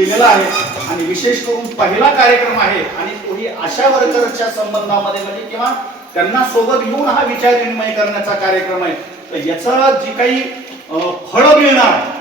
केलेला आहे. आणि विशेष करून पहिला कार्यक्रम आहे आणि तोही आशा वर्करच्या संबंधामध्ये म्हणजे किंवा त्यांना सोबत घेऊन हा विचार विनिमय करण्याचा कार्यक्रम आहे. तर याचा जी काही फळ मिळणार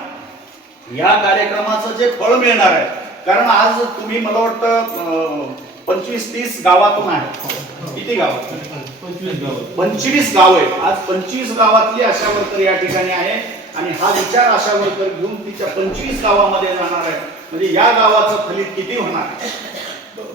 या कार्यक्रमाचं जे फळ मिळणार आहे. कारण आज तुम्ही मला वाटतं पंचवीस तीस गावातून आहे किती गावात पंचवीस गाव पंचवीस गाव आज पंचवीस गावातली आशा वर्कर या ठिकाणी आहे. आणि हा विचार आशा वर्कर घेऊन तिच्या पंचवीस गावामध्ये जाणार आहे. म्हणजे या गावाचं फलित किती होणार?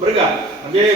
बरं का? म्हणजे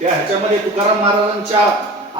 त्या ह्याच्यामध्ये तुकाराम महाराजांच्या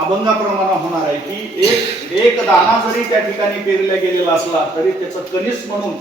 अभंगाप्रमाणे होणार आहे की एक एक दाना जरी त्या ठिकाणी पेरला गेलेला असला तरी त्याचं कनिस म्हणून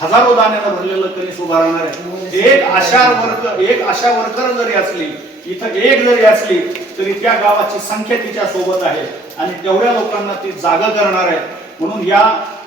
हजारो दाण्यानं भरलेलं कनिस उभा राहणार आहे. एक आशा वर्कर एक आशा वर्कर जरी असली इथं एक जरी असली तरी त्या गावाची संख्या तिच्या सोबत आहे आणि तेवढ्या लोकांना ती जागा करणार आहे. म्हणून या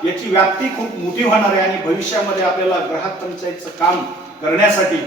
याची व्याप्ती खूप मोठी होणार आहे आणि भविष्यामध्ये आपल्याला ग्राहक पंचायतचं काम करण्यासाठी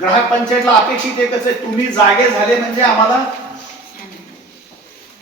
ग्राहक पंचायतला अपेक्षित एकच आहे तुम्ही जागे झाले म्हणजे आम्हाला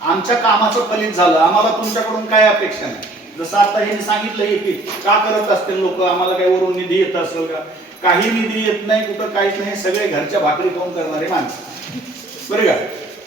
आमच्या कामाचं फलित झालं. आम्हाला तुमच्याकडून काय अपेक्षा नाही. जसं आता हे सांगितलं हे की का करत असतील लोक? आम्हाला काही वरून निधी येत असेल का? काही निधी येत नाही कुठं काहीच नाही. सगळे घरच्या भाकरी खाऊन करणारे माणसं. बरं का?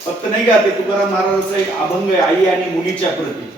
फक्त नाही का ते तुकाराम महाराजांचा एक अभंग आहे आई आणि मुलीच्या प्रती.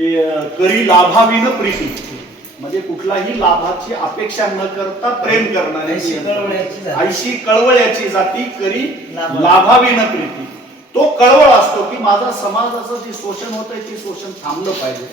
की करी लाभाविन प्रीती. म्हणजे कुठलाही लाभाची अपेक्षा न करता प्रेम करणारे ऐशी कळवळ्याची जाती. करी लाभा- लाभाविन प्रीती. तो कळवळ असतो की माझा समाजाचं जे शोषण होत आहे ते शोषण थांबलं पाहिजे.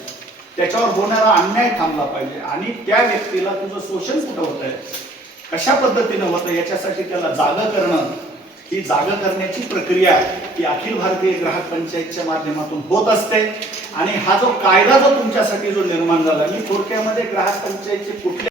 त्याच्यावर होणारा अन्याय थांबला पाहिजे. आणि त्या व्यक्तीला तुझं शोषण कुठं होत आहे कशा पद्धतीनं होतं याच्यासाठी त्याला जाग करणं ही जागा करण्याची प्रक्रिया ही अखिल भारतीय ग्राहक पंचायतच्या माध्यमातून होत असते. आणि हा जो कायदा जो तुमच्यासाठी जो निर्माण झाला मी थोडक्यामध्ये ग्राहक पंचायतचे कुठले